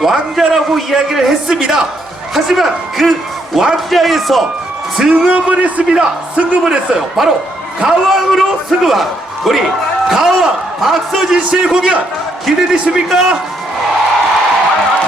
왕자라고 이야기를 했습니다. 하지만 그 왕자에서 승업을 했습니다. 승급을 했어요. 바로 가왕으로 승급한 우리 가왕 박서진 씨의 공연 기대되십니까?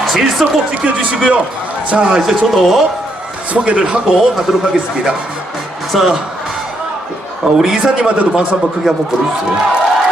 질서 꼭 지켜주시고요. 자, 이제 저도 소개를 하고 가도록 하겠습니다. 자, 어, 우리 이사님한테도 박수 한번 크게 한번 보내주세요.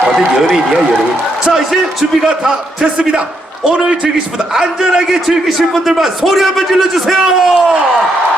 완전 연예인이야, 연예인. 자, 이제 준비가 다 됐습니다. 오늘 즐기실 분들, 안전하게 즐기실 분들만 소리 한번 질러주세요!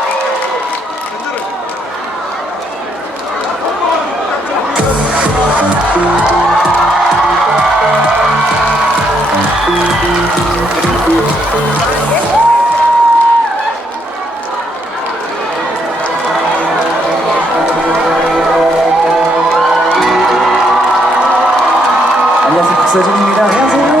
박서진입니다. 안녕하세요.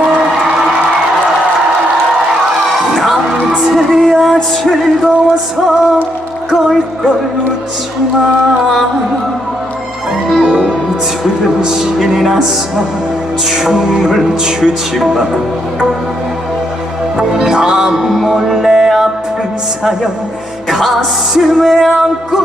남들이야 즐거워서 껄껄 웃지만 모두들 신이 나서 춤을 추지만 나 몰래 아픈 사연 가슴에 안고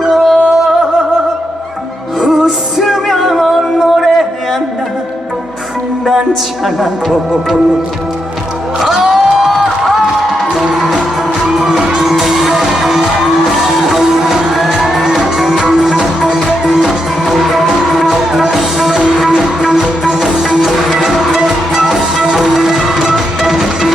웃으 풍단창하고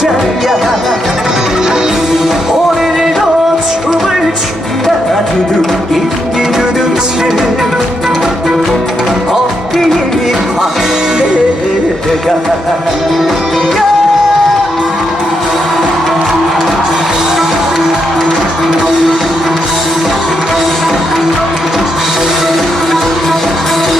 자야. 오늘도 춤을 춘다 두둥기둥기 두둥칠 어디 광대가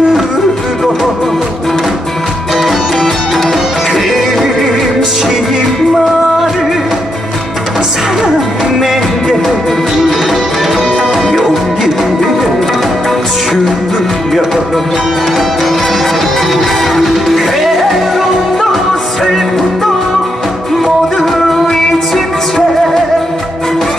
주고 금시 말을 사랑 내게 용기를 주며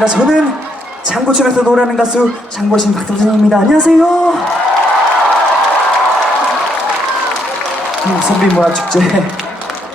하겠습니다. 저는 장고촌에서 노래하는 가수 장고신 박동선입니다. 안녕하세요. 음, 선비문화축제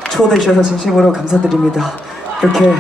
초대해 주셔서 진심으로 감사드립니다. 이렇게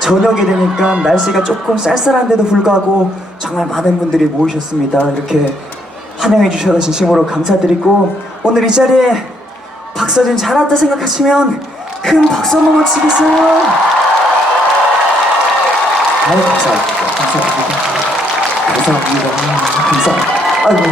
저녁이 되니까 날씨가 조금 쌀쌀한데도 불구하고 정말 많은 분들이 모이셨습니다. 이렇게 환영해 주셔서 진심으로 감사드리고 오늘 이 자리에 박서진 잘 왔다 생각하시면 큰 박수 한 번만 치겠어요. 아유, 감사합니다. 감사합니다. 감사합니다. 감사합니다. 아이고.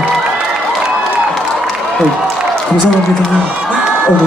감사합니다. 어머.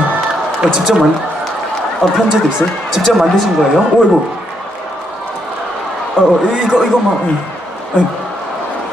아, 직접 만, 아, 편지도 있어요? 직접 만드신 거예요? 오, 이거. 어, 어 이거, 이거만. 예. 뭐,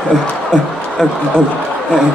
예. 예, 예, 예, 예, 예, 예.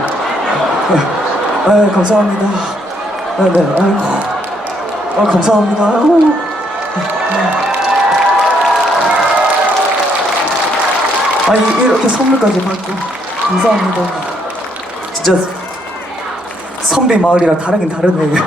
아, 감사합니다. 아, 네, 아이고. 아, 감사합니다. 아이고. 아 이- 이렇게 선물까지 받고 감사합니다. 진짜 선비 마을이랑 다르긴 다르네요.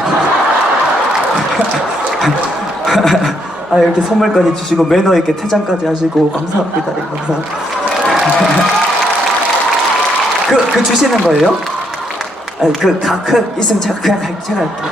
아 이렇게 선물까지 주시고 매너 있게 퇴장까지 하시고 감사합니다. 네, 감사. 그, 그 주시는 거예요? 아니 그가그 있으면 제가 그냥 갈- 제가 할게요.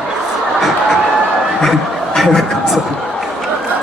아유 감사합니다.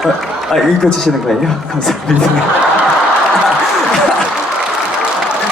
아, 아 이거 주시는 거예요? 감사합니다.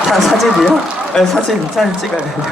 다 사진이요? 네, 사진 사진 찍어야 돼요. 네.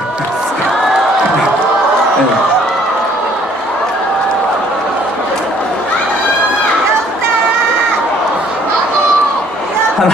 하나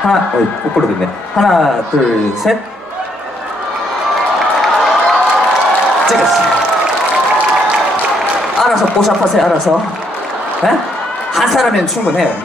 하나 어이 거꾸로 됐네. 하나 둘 셋. 찍었어. 알아서 뽀샵하세요. 알아서. 에? 한 사람이면 충분해요.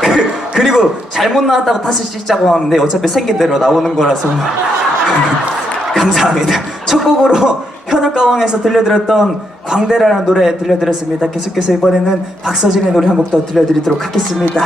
그, 그리고 잘못 나왔다고 다시 찍자고 하는데 어차피 생긴 대로 나오는 거라서 감사합니다. 첫 곡으로 현역가왕에서 들려드렸던 광대라는 노래 들려드렸습니다. 계속해서 이번에는 박서진의 노래 한 곡 더 들려드리도록 하겠습니다.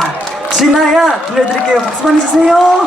진아야 들려드릴게요. 박수 많이 주세요.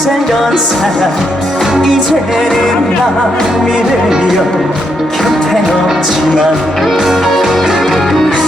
살던 사람 이제는 마음이 들려 곁에 없지만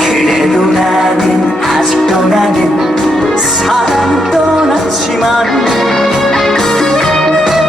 그래도 나는 아직도 나는 사랑 떠났지만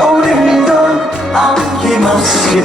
오늘도 아낌없이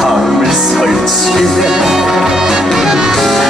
마음을 설치해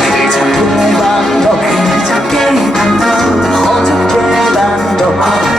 그저께 밤도 그저께 밤도 어저께 밤도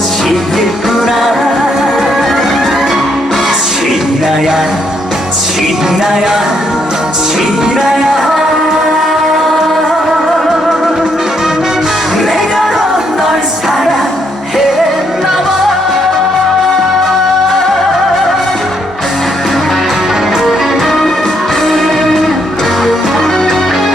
しいくらい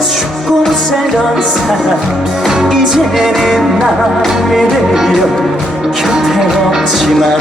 죽고 살던 사람 이제는 나를 들려 곁에 없지만.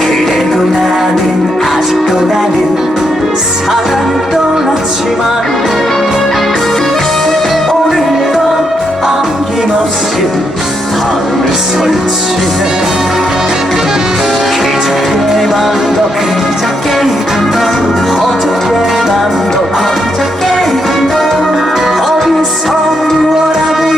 그래도 나는 아직도 나는 사랑 떠났지만. 오늘도 아낌없이 밤을 설치해 그저께 밤도 그저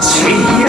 지야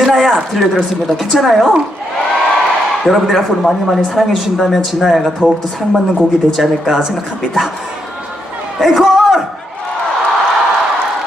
진아야 들려드렸습니다. 괜찮아요? 여러분들이 앞으로 많이 많이 사랑해 주신다면 진아야가 더욱더 사랑받는 곡이 되지 않을까 생각합니다. 앵콜!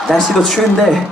날씨도 추운데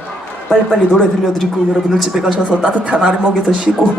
빨리빨리 노래 들려드리고 여러분들 집에 가셔서 따뜻한 아랫목에서 쉬고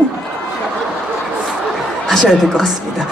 하셔야 될 것 같습니다.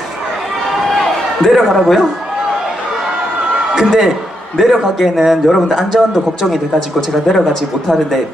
내려가라고요? 근데 내려가기에는 여러분들 안전도 걱정이 돼가지고 제가 내려가지 못하는데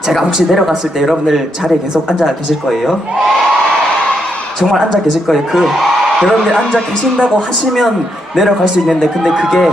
제가 혹시 내려갔을 때 여러분들 자리에 계속 앉아 계실 거예요? 정말 앉아 계실 거예요. 그 여러분들 앉아 계신다고 하시면 내려갈 수 있는데 근데 그게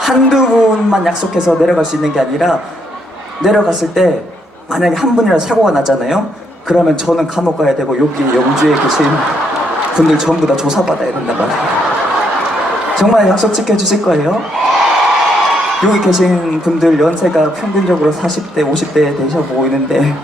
한두 분만 약속해서 내려갈 수 있는 게 아니라 내려갔을 때 만약에 한 분이라도 사고가 나잖아요. 그러면 저는 감옥 가야 되고 여기 영주에 계신 분들 전부 다 조사받아야 된단 말이에요. 정말 약속 지켜주실 거예요? 여기 계신 분들 연세가 평균적으로 40대, 50대 되셔 보이는데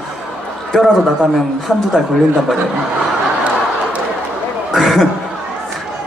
뼈라도 나가면 한두 달 걸린단 말이에요.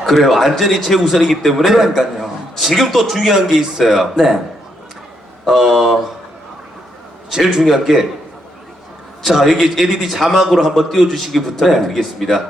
그래요. 안전이 최우선이기 때문에 그러니까요. 지금 또 중요한 게 있어요. 네. 어 제일 중요한 게 자 여기 LED 자막으로 한번 띄워 주시기 부탁을 네. 드리겠습니다.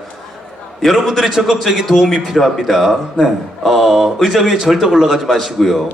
여러분들의 적극적인 도움이 필요합니다. 네. 어 의자 위에 절대 올라가지 마시고요.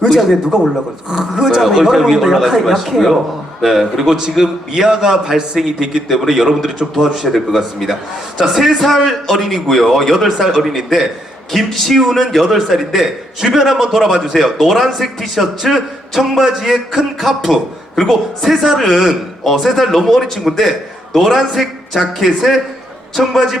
의자 위에 누가 올라가죠? 그 의자 네, 위에 의자 위에 올라가지 마시고요. 네, 그리고 지금 미아가 발생이 됐기 때문에 여러분들이 좀 도와주셔야 될 것 같습니다. 자, 3살 어린이고요. 8살 어린인데 김시우는 8살인데 주변 한번 돌아봐 주세요. 노란색 티셔츠, 청바지에 큰 카프. 그리고 3살은 어, 3살 너무 어린 친구인데 노란색 자켓에 청바지,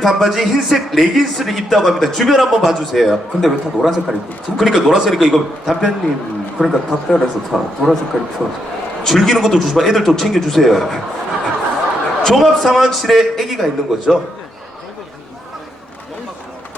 반바지, 흰색 레깅스를 입다고 합니다. 주변 한번 봐주세요. 근데 왜 다 노란 색깔 입고 있지? 그러니까 노란색이니까 이거 단편님 그러니까 답변에서 다 노란 색깔 입혀. 즐기는 것도 조심하 애들 좀 챙겨주세요. 종합 상황실에 아기가 있는 거죠.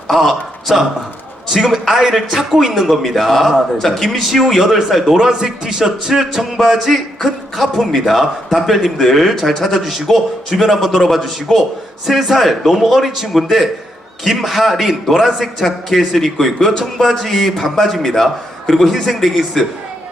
아, 자, 지금 아이를 찾고 있는 겁니다. 아. 자, 김시우 8살 노란색 티셔츠, 청바지, 큰 카프입니다. 답변님들 잘 찾아주시고 주변 한번 돌아봐 주시고 3살 너무 어린 친구인데 김하린 노란색 자켓을 입고 있고요. 청바지 반바지입니다. 그리고 흰색 레깅스.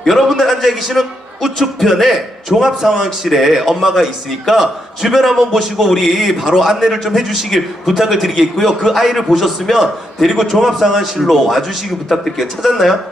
여러분들 앉아 계시는 우측편에 종합 상황실에 엄마가 있으니까 주변 한번 보시고 우리 바로 안내를 좀 해주시길 부탁을 드리겠고요. 그 아이를 보셨으면 데리고 종합 상황실로 와주시길 부탁드릴게요. 찾았나요?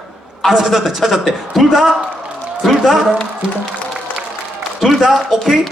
아 찾았다 찾았대. 둘 다? 둘 다? 둘 다. 둘 다? 오케이?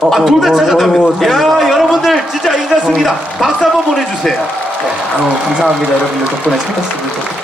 어, 아 어, 둘다 어, 어, 찾았답니다. 어, 야 여러분들 진짜 인간습니다. 박수 한번 보내주세요. 어, 감사합니다. 여러분들 덕분에 찾았습니다.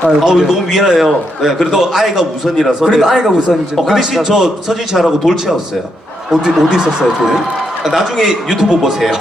아유, 아우 너무 미안해요. 네, 그래도 아이가 우선이라서. 그래도 네. 아이가 우선이죠. 어, 그 대신 나- 저 서진 씨하고 돌치였어요. 어디 어디 있었어요, 돌이? 아, 나중에 유튜브 보세요.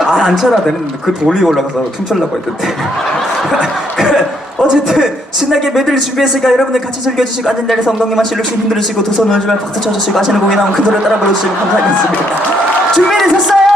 아, 안 쳐라 되는데 그 돌이 올라가서 춤추려고 했는데. 그래, 어쨌든 신나게 메들리 준비했으니까 여러분들 같이 즐겨주시고 앉은 자리에서 엉덩이만 실룩실룩 흔들으시고 두 손을 올리면 박수 쳐주시고 하시는 곡이 나오면 그 노래 따라 부르시면 감사하겠습니다. 준비되셨어요?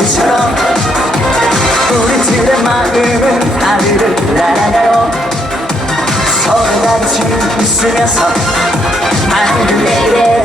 날처럼 우리들의 마음은 하늘을 날아가요. 서로 같이 웃으면서 하늘에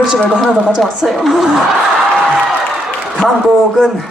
그러지 말고 하나 더 가져왔어요. 다음 곡은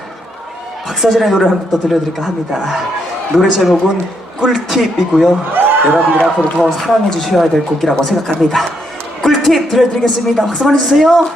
박서진의 노래 한 곡 더 들려드릴까 합니다. 노래 제목은 꿀팁이고요. 여러분들 앞으로 더 사랑해 주셔야 될 곡이라고 생각합니다. 꿀팁 들려드리겠습니다. 박수 많이 주세요.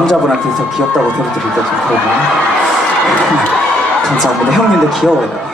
남자분한테 더 귀엽다고 들어드릴 때좀 그러네요. 감사합니다. 형님도 귀여워요.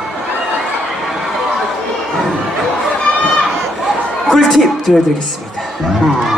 꿀팁 들려드리겠습니다.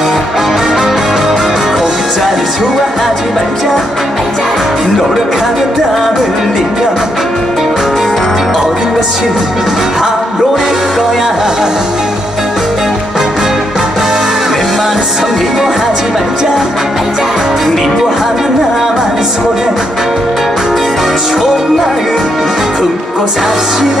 좋은 마음 품고 삽시다.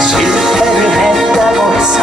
실패를 했다고 해서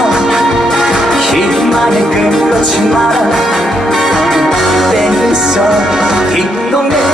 힘만을 끊지 마라 땡 있어 딩동댕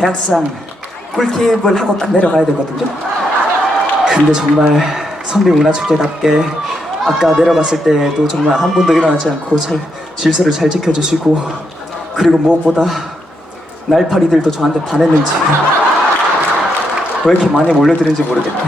계약상 꿀팁을 하고 딱 내려가야 되거든요. 근데 정말 선비 문화축제답게 아까 내려갔을 때도 정말 한 분도 일어나지 않고 잘 질서를 잘 지켜주시고 그리고 무엇보다 날파리들도 저한테 반했는지 왜 이렇게 많이 몰려드는지 모르겠네.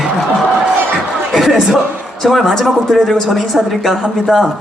그래서 정말 마지막 곡 들려드리고 저는 인사드릴까 합니다.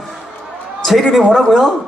제 이름이 뭐라고요?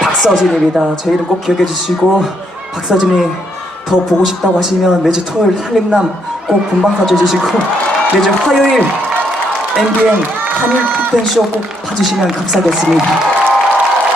박서진입니다. 제 이름 꼭 기억해 주시고 박서진이 더 보고 싶다고 하시면 매주 토요일 살림남 꼭 본방 가져주시고 매주 화요일 MBN 한일 팝텐쇼 꼭 봐주시면 감사하겠습니다.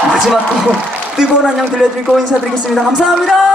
마지막 곡 뜨거운 안녕 들려드리고 인사드리겠습니다. 감사합니다.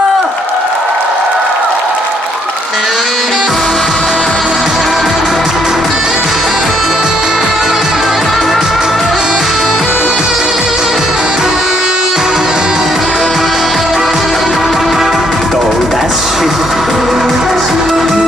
또다시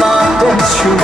말해주어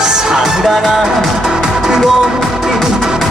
사랑한 놈이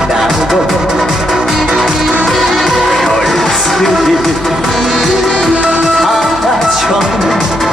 나고 별들이 하나처럼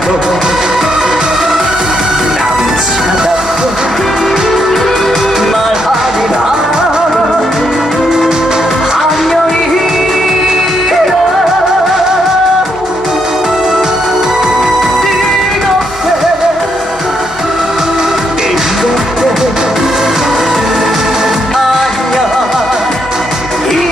구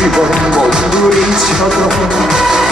날 그리워 몸